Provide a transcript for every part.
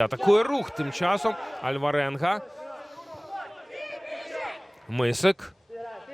Атакує рух тим часом. Альваренга. Мисик.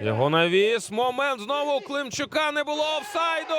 Його навіс. Момент знову Климчука не було офсайду.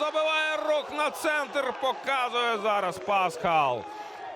Забиває рух на центр. Показує зараз Пасхал.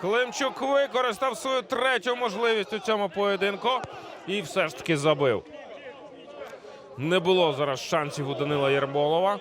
Климчук використав свою третю можливість у цьому поєдинку і все ж таки забив. Не було зараз шансів у Данила Єрболова.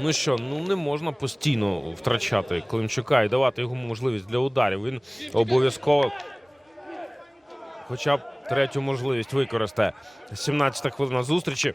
Ну що, ну не можна постійно втрачати Климчука і давати йому можливість для ударів. Він обов'язково хоча б третю можливість використає. 17-та хвилина зустрічі.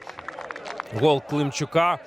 Гол Климчука.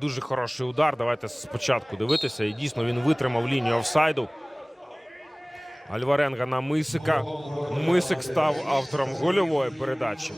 Дуже хороший удар. Давайте спочатку дивитися. І дійсно він витримав лінію офсайду. Альваренга на Мисика. Мисик став автором гольової передачі.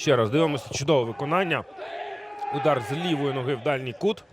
Ще раз дивимося. Чудове виконання. Удар з лівої ноги в дальній кут.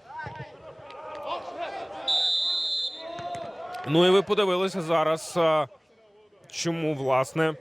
Ну і ви подивилися зараз, чому власне е,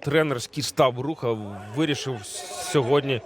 тренерський штаб руха вирішив сьогодні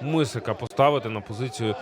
Мисика поставити на позицію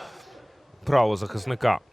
правозахисника.